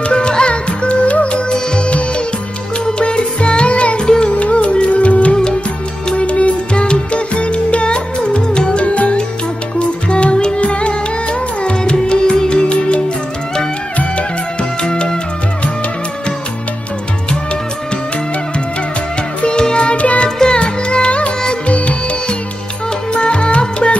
不爱。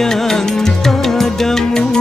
Sayang padamu.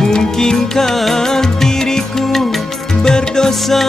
Mungkinkah diriku berdosa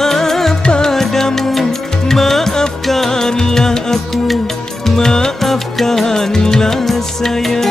padamu? Maafkanlah aku, maafkanlah saya.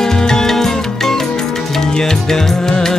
Tiada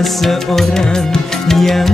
seorang yang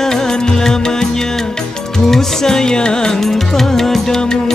Sekian lamanya ku sayang padamu.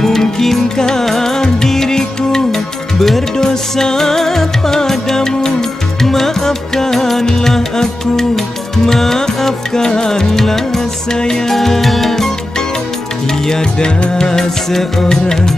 Mungkinkah diriku berdosa padamu? Maafkanlah aku, maafkanlah sayang Tiada seorang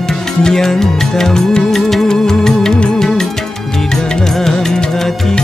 yang tahu aquí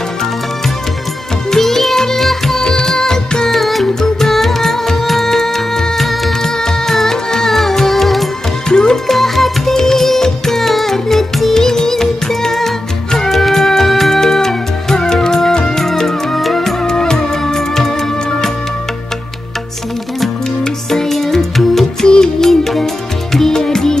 Jangan